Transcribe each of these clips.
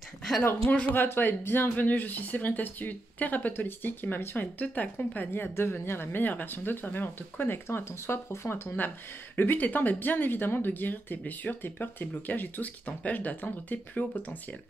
Alors bonjour à toi et bienvenue, je suis Séverine Testu, thérapeute holistique et ma mission est de t'accompagner à devenir la meilleure version de toi-même en te connectant à ton soi profond, à ton âme. Le but étant bah, bien évidemment de guérir tes blessures, tes peurs, tes blocages et tout ce qui t'empêche d'atteindre tes plus hauts potentiels.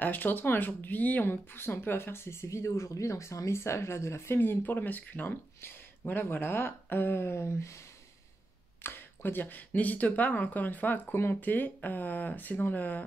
Euh, je te retrouve aujourd'hui, on me pousse un peu à faire ces, vidéos aujourd'hui, donc c'est un message là de la féminine pour le masculin. Voilà, voilà. Euh, quoi dire? N'hésite pas, hein, encore une fois, à commenter. Euh, c'est dans le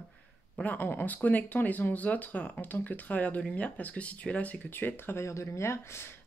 voilà, en, se connectant les uns aux autres en tant que travailleur de lumière, parce que si tu es là, c'est que tu es travailleur de lumière,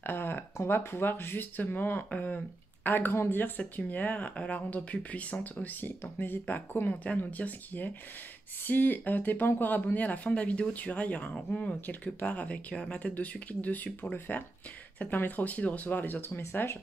euh, qu'on va pouvoir justement euh, agrandir cette lumière, euh, la rendre plus puissante aussi. Donc n'hésite pas à commenter, à nous dire ce qui est. Si tu n'es pas encore abonné, à la fin de la vidéo, tu verras, il y aura un rond quelque part avec ma tête dessus, clique dessus pour le faire. Ça te permettra aussi de recevoir les autres messages.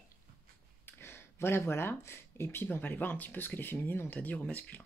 Voilà, voilà. Et puis, ben, on va aller voir un petit peu ce que les féminines ont à dire aux masculins.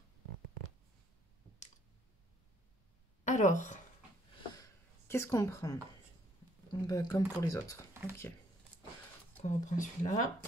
Alors, qu'est-ce qu'on prend? Bah, Comme pour les autres. Ok. on reprend celui-là.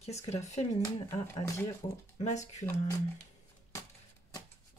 Qu'est-ce que la féminine a à dire au masculin?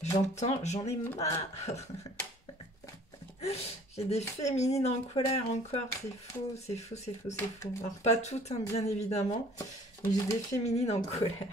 J'entends, j'en ai marre J'ai des féminines en colère encore, c'est faux, c'est faux, c'est faux, c'est faux. Alors pas toutes, hein, bien évidemment, mais j'ai des féminines en colère.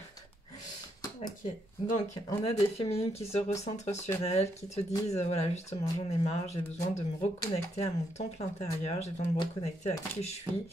Ok, donc on a des féminines qui se recentrent sur elles, qui te disent, voilà, justement, j'en ai marre, j'ai besoin de me reconnecter à mon temple intérieur, j'ai besoin de me reconnecter à qui je suis,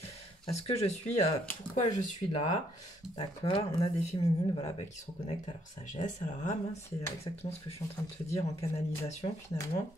à ce que je suis, à pourquoi je suis là, d'accord On a des féminines, voilà, bah, qui se reconnectent à leur sagesse, à leur âme, hein. c'est exactement ce que je suis en train de te dire en canalisation, finalement.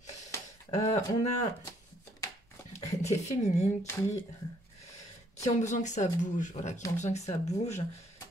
Euh, on a des féminines qui, qui ont besoin que ça bouge, voilà, qui ont besoin que ça bouge,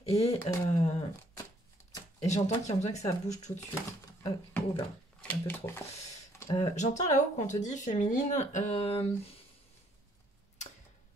et... Euh, et j'entends qu'il y a besoin que ça bouge tout de suite. oh là, un peu trop. Euh, j'entends là-haut qu'on te dit féminine. Euh...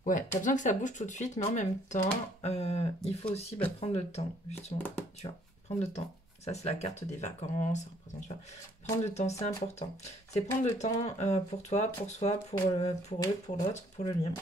Ouais, t'as besoin que ça bouge tout de suite, mais en même temps, euh, il faut aussi bah, prendre le temps, justement. Tu vois, prendre le temps. Ça, c'est la carte des vacances. Ça représente. Prendre le temps, c'est important. C'est prendre le temps pour toi, pour soi, pour, pour eux, pour l'autre, pour le lien.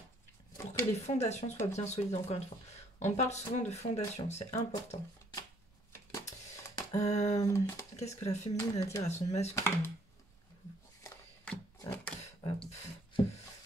Pour que les fondations soient bien solides, encore une fois. On parle souvent de fondations, c'est important. Euh, qu'est-ce que la féminine a à dire à son masculin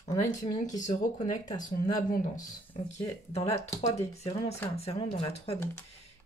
On a une féminine qui se reconnecte à son abondance. Ok, dans la 3D, c'est vraiment ça. Hein, c'est vraiment dans la 3D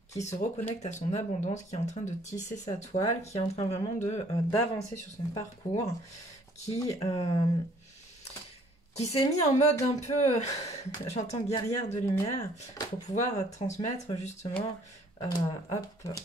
qui se reconnecte à son abondance, qui est en train de tisser sa toile, qui est en train vraiment euh, d'avancer sur son parcours, qui euh, qui s'est mis en mode un peu, j'entends guerrière de lumière, pour pouvoir transmettre justement, hop,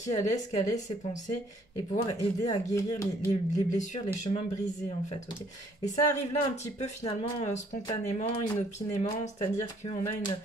qui allait, ce qu'allaient ses pensées et pouvoir aider à guérir les, blessures, les chemins brisés en fait. et ça arrive là un petit peu finalement euh, spontanément, inopinément, c'est-à-dire qu'on a une,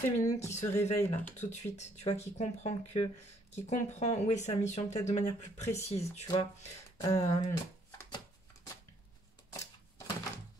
féminine qui se réveille là tout de suite, tu vois, qui comprend que, qui comprend où est sa mission peut-être de manière plus précise, tu vois. Euh,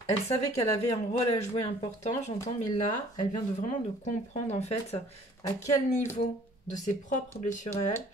elle savait qu'elle avait un rôle à jouer important, j'entends, mais là, elle vient de vraiment de comprendre en fait à quel niveau de ses propres blessures à elle,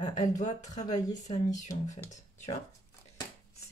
euh, elle doit travailler sa mission en fait. Tu vois?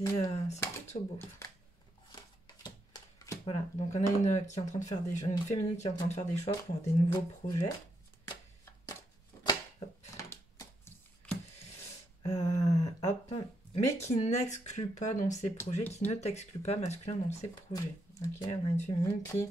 Euh, C'est plutôt beau. Voilà, donc on a une qui est en train de faire des une féminine qui est en train de faire des choix pour des nouveaux projets. Hop. Euh, hop. Mais qui n'exclut pas dans ses projets, qui ne t'exclut pas masculin dans ses projets. Ok, on a une féminine qui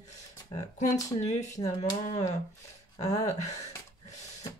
continue finalement à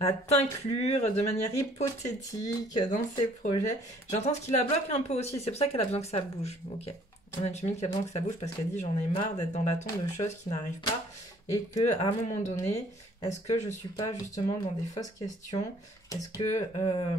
à t'inclure de manière hypothétique dans ses projets. J'entends ce qui la bloque un peu aussi. C'est pour ça qu'elle a besoin que ça bouge. Ok. On a une féminine qui a besoin que ça bouge parce qu'elle dit j'en ai marre d'être dans l'attente de choses qui n'arrivent pas et que à un moment donné, est-ce que je suis pas justement dans des fausses questions? Est-ce que euh,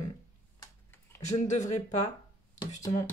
je ne devrais pas justement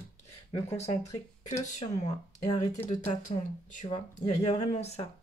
me concentrer que sur moi et arrêter de t'attendre, tu vois? Il y, a vraiment ça.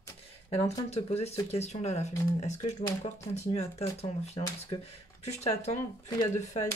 Elle est en train de te poser cette question-là, la féminine. Est-ce que je dois encore continuer à t'attendre finalement? Parce que plus je t'attends, plus il y a de failles.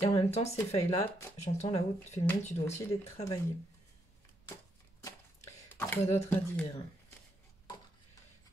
Et en même temps, ces failles-là, j'entends la haute féminine, tu dois aussi les travailler. Quoi d'autre à dire?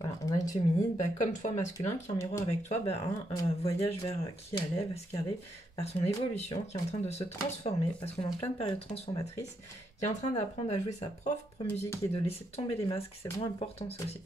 Voilà, on a une féminine, bah, comme toi masculin, qui en miroir avec toi, bah, un euh, voyage vers qui elle est, vers ce qu'elle est, vers son évolution, qui est en train de se transformer, parce qu'on est en pleine période transformatrice, qui est en train d'apprendre à jouer sa propre musique et de laisser tomber les masques. C'est vraiment important ça aussi.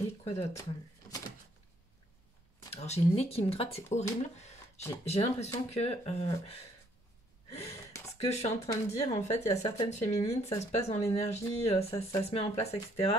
Et quoi d'autre? Alors j'ai le nez qui me gratte, c'est horrible. J'ai l'impression que euh, que je suis en train de dire, en fait, il y a certaines féminines, ça se passe dans l'énergie, euh, ça, se met en place, etc.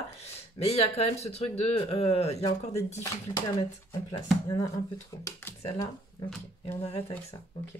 Mais il y a quand même ce truc de... Euh, il y a encore des difficultés à mettre en place. Il y en a un peu trop. Celle-là Ok. Et on arrête avec ça. Ok.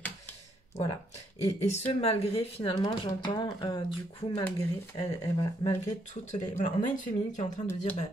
Voilà. Et, ce malgré, finalement, j'entends, du coup, malgré, elle, malgré toutes les... Voilà, on a une féminine qui est en train de dire... Bah,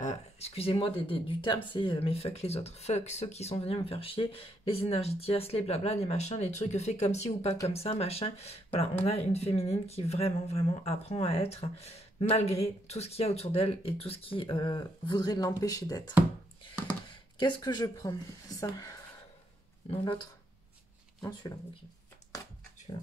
euh, excusez-moi du terme, c'est euh, mais fuck les autres, fuck ceux qui sont venus me faire chier, les énergies tierces, les blabla, les machins, les trucs fait comme ci ou pas comme ça, machin. Voilà, on a une féminine qui vraiment, vraiment apprend à être malgré tout ce qu'il y a autour d'elle et tout ce qui euh, voudrait l'empêcher d'être. Qu'est-ce que je prends? Ça Non, l'autre Non, celui-là, ok. Celui-là.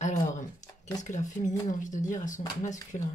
Alors, qu'est-ce que la féminine a envie de dire à son masculin?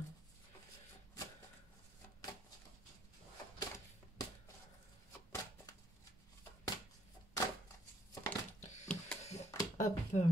Euh,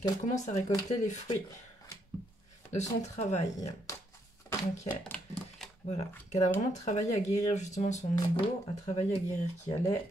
qu'elle commence à récolter les fruits de son travail. Ok. Voilà. Qu'elle a vraiment travaillé à guérir justement son ego, à travailler à guérir qui allait,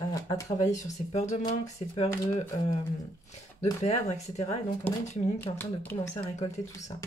à, travailler sur ses peurs de manque, ses peurs de, euh, perdre, etc. Et donc on a une féminine qui est en train de commencer à récolter tout ça.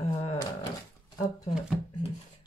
Euh, hop.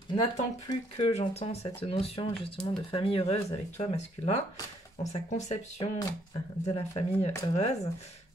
N'attends plus que j'entends cette notion justement de famille heureuse avec toi masculin sa conception de la famille heureuse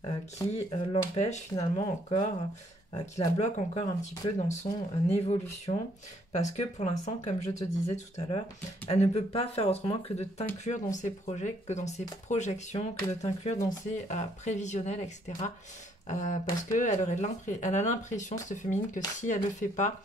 euh, qui euh, l'empêche finalement encore, euh, qui la bloque encore un petit peu dans son évolution parce que pour l'instant, comme je te disais tout à l'heure, elle ne peut pas faire autrement que de t'inclure dans ses projets, que dans ses projections, que de t'inclure dans ses prévisionnels, etc. parce qu'elle elle a l'impression, cette féminine, que si elle ne le fait pas,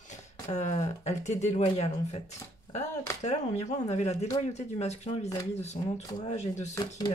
elle t'est déloyale en fait. Ah, tout à l'heure, en miroir, on avait la déloyauté du masculin vis-à-vis de son entourage et de ceux qui...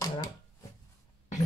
voilà.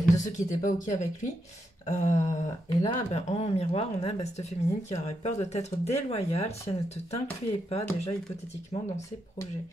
De ceux qui n'étaient pas OK avec lui. Euh, et là, ben, en miroir, on a ben, cette féminine qui aurait peur de t'être déloyale si elle ne te t'incluait pas, déjà hypothétiquement, dans ses projets.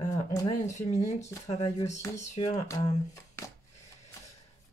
Euh, on a une féminine qui travaille aussi sur... Euh,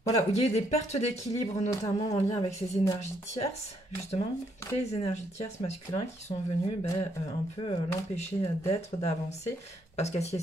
voilà, où il y a eu des pertes d'équilibre, notamment en lien avec ces énergies tierces, justement, les énergies tierces masculins qui sont venus ben, euh, un peu euh, l'empêcher d'être, d'avancer, parce qu'elle s'est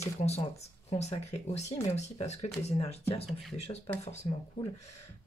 consacrée aussi, mais aussi parce que tes énergies tierces ont fait des choses pas forcément cool,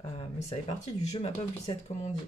euh, mais ça fait partie du jeu ma pauvre Lucette, comme on dit.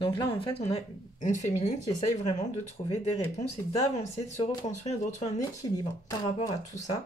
Donc là, en fait, on a une féminine qui essaye vraiment de trouver des réponses et d'avancer, de se reconstruire, de un équilibre par rapport à tout ça,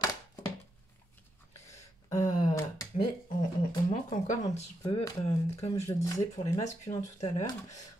euh, mais on, manque encore un petit peu, euh, comme je le disais pour les masculins tout à l'heure,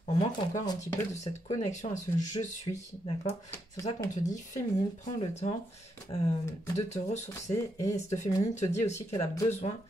on manque encore un petit peu de cette connexion à ce je suis, d'accord? C'est pour ça qu'on te dit, féminine, prends le temps euh, de te ressourcer. Et cette féminine te dit aussi qu'elle a besoin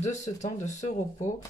de ce temps, de ce repos.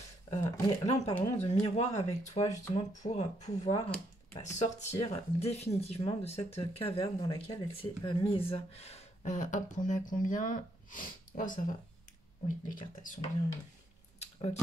mais là, on parle vraiment de miroir avec toi, justement, pour pouvoir bah, sortir définitivement de cette caverne dans laquelle elle s'est mise. hop, on a combien? Oh, ça va. Oui, les bien. Ok.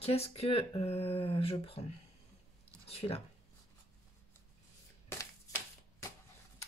Qu'est-ce que euh, je prends? Celui-là.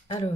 Alors,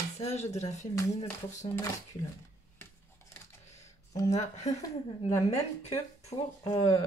message de la féminine pour son masculin. On a la même que pour euh,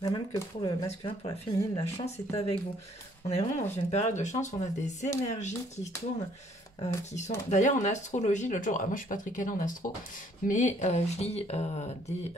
la même que pour le masculin, pour la féminine. La chance est avec vous. On est vraiment dans une période de chance. On a des énergies qui tournent. Euh, qui sont... D'ailleurs, en astrologie, l'autre jour, ah, moi je suis pas très calée en astro, mais euh, je lis euh, des,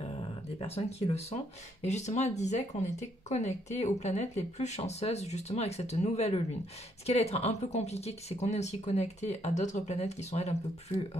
des, personnes qui le sont, et justement, elle disait qu'on était connecté aux planètes les plus chanceuses, justement, avec cette nouvelle lune. Ce qui allait être un peu compliqué, c'est qu'on est aussi connecté à d'autres planètes qui sont, elles, un peu plus,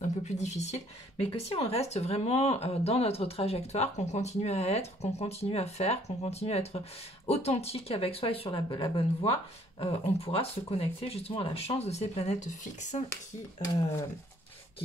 un peu plus difficiles, mais que si on reste vraiment dans notre trajectoire, qu'on continue à être, qu'on continue à faire, qu'on continue à être authentique avec soi et sur la, bonne voie, on pourra se connecter justement à la chance de ces planètes fixes qui, euh,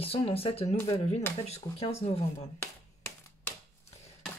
sont dans cette nouvelle lune en fait jusqu'au 15 novembre.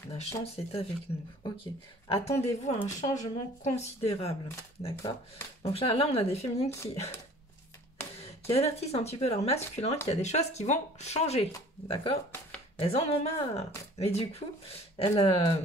La chance est avec nous. Ok. Attendez-vous à un changement considérable. D'accord? Donc là, là, on a des féminines qui, qui avertissent un petit peu leur masculin qu'il y a des choses qui vont changer. D'accord? Elles en ont marre. Mais du coup, elles, euh,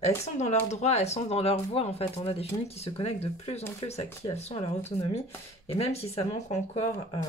elles sont dans leur droit, elles sont dans leur voie en fait. On a des filles qui se connectent de plus en plus à qui elles sont, à leur autonomie. Et même si ça manque encore, euh,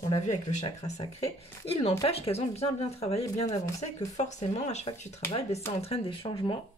on l'a vu avec le chakra sacré, il n'empêche qu'elles ont bien bien travaillé, bien avancé, que forcément à chaque fois que tu travailles, ben, ça entraîne des changements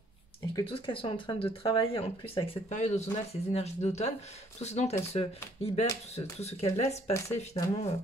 et que tout ce qu'elles sont en train de travailler en plus avec cette période automnale, ces énergies d'automne, tout ce dont elles se libèrent, tout ce, qu'elles laissent passer finalement euh,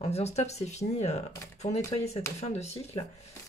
en disant stop, c'est fini, euh, pour nettoyer cette fin de cycle,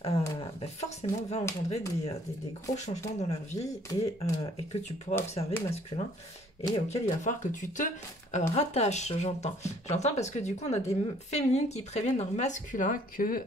euh, ben forcément va engendrer des, gros changements dans leur vie et, que tu pourras observer masculin et auquel il va falloir que tu te rattaches, j'entends. J'entends parce que du coup, on a des féminines qui préviennent leur masculin que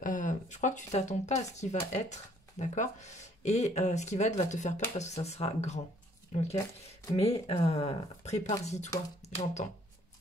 je crois que tu t'attends pas à ce qui va être, d'accord? Et euh, ce qui va être va te faire peur parce que ça sera grand. Ok? Mais euh, prépare-y toi, j'entends.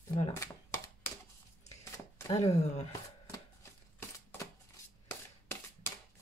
Voilà. Alors.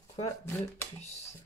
Quoi de plus?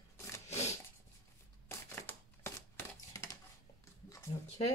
Ok.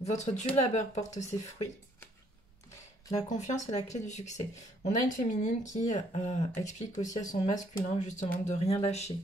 Votre dur labeur porte ses fruits. La confiance est la clé du succès. On a une féminine qui euh, explique aussi à son masculin justement de rien lâcher,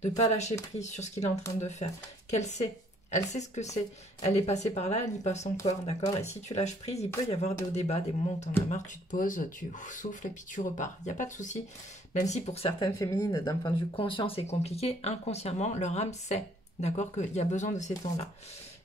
de pas lâcher prise sur ce qu'il est en train de faire, qu'elle sait, elle sait ce que c'est, elle est passée par là, elle y passe encore, d'accord? Et si tu lâches prise, il peut y avoir des débats, des moments où en as marre, tu te poses, tu souffles et puis tu repars. Il n'y a pas de souci, même si pour certaines féminines, d'un point de vue conscient, c'est compliqué, inconsciemment, leur âme sait, d'accord, qu'il y a besoin de ces temps-là.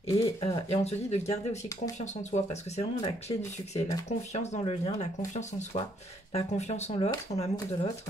Euh, et, on te dit de garder aussi confiance en toi, parce que c'est vraiment la clé du succès. La confiance dans le lien, la confiance en soi, la confiance en l'autre, en l'amour de l'autre.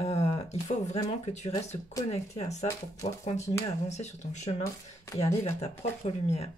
Euh, il faut vraiment que tu restes connecté à ça pour pouvoir continuer à avancer sur ton chemin et aller vers ta propre lumière.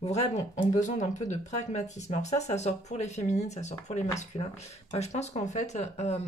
Vraiment, on a besoin d'un peu de pragmatisme. Alors ça, ça sort pour les féminines, ça sort pour les masculins. Moi, je pense qu'en fait, euh,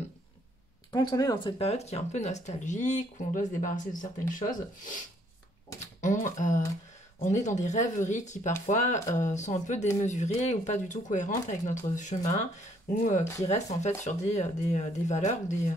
quand on est dans cette période qui est un peu nostalgique, où on doit se débarrasser de certaines choses, on on est dans des rêveries qui parfois euh, sont un peu démesurées ou pas du tout cohérentes avec notre chemin ou euh, qui restent en fait sur des, euh, des, valeurs ou des,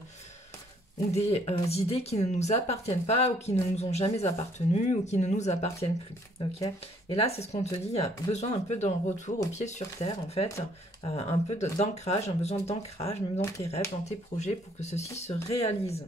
des idées qui ne nous appartiennent pas ou qui ne nous ont jamais appartenu ou qui ne nous appartiennent plus. Et là, c'est ce qu'on te dit, a besoin un peu d'un retour au pied sur terre en fait, un peu d'ancrage, un besoin d'ancrage même dans tes rêves, dans tes projets pour que ceci se réalise.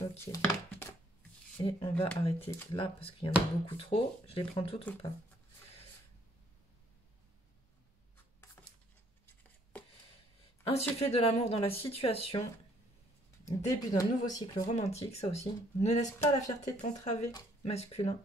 Ok. Et on va arrêter là parce qu'il y en a beaucoup trop. Je les prends toutes ou pas? Insuffler de l'amour dans la situation. Début d'un nouveau cycle romantique, ça aussi. Ne laisse pas la fierté t'entraver, masculin.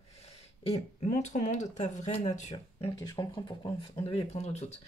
Et montre au monde ta vraie nature. Ok, je comprends pourquoi on devait les prendre toutes.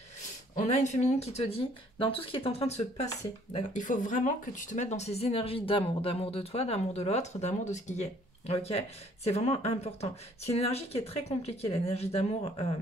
On a une féminine qui te dit, dans tout ce qui est en train de se passer, il faut vraiment que tu te mettes dans ces énergies d'amour. D'amour de toi, d'amour de l'autre, d'amour de ce qui est. Ok? C'est vraiment important. C'est une énergie qui est très compliquée, l'énergie d'amour euh,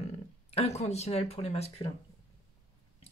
inconditionnel pour les masculins.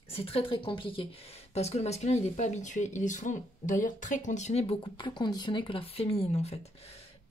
C'est très très compliqué. Parce que le masculin, il n'est pas habitué. Il est souvent d'ailleurs très conditionné, beaucoup plus conditionné que la féminine en fait.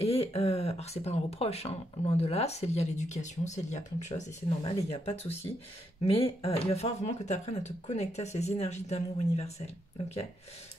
Et euh, alors c'est pas un reproche, hein, loin de là, c'est lié à l'éducation, c'est lié à plein de choses et c'est normal et il n'y a pas de souci. Mais euh, il va falloir vraiment que tu apprennes à te connecter à ces énergies d'amour universel.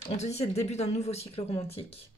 On te dit c'est le début d'un nouveau cycle romantique.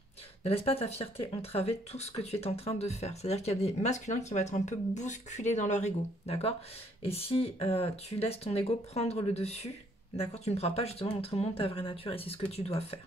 Ne laisse pas ta fierté entraver tout ce que tu es en train de faire. C'est-à-dire qu'il y a des masculins qui vont être un peu bousculés dans leur ego, d'accord? Et si euh, tu laisses ton ego prendre le dessus, d'accord Tu ne pourras pas justement montrer au ta vraie nature et c'est ce que tu dois faire.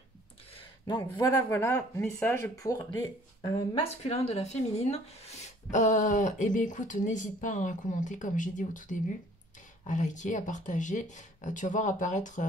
Donc voilà, voilà, message pour les euh, masculins de la féminine. Euh, eh bien écoute, n'hésite pas à commenter comme j'ai dit au tout début, à liker, à partager. tu vas voir apparaître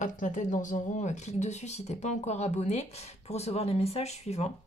hop, ma tête dans un rond, euh, clique dessus si t'es pas encore abonné pour recevoir les messages suivants.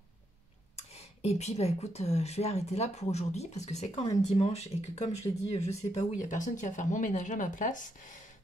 Et puis, bah écoute, euh, je vais arrêter là pour aujourd'hui parce que c'est quand même dimanche et que, comme je l'ai dit, je sais pas où, il y a personne qui va faire mon ménage à ma place.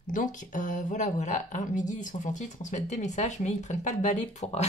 Donc, euh, voilà, voilà. Hein, mes guides, ils sont gentils, ils transmettent des messages, mais ils prennent pas le balai pour.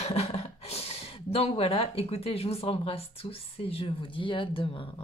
Donc, voilà. Écoutez, je vous embrasse tous et je vous dis à demain.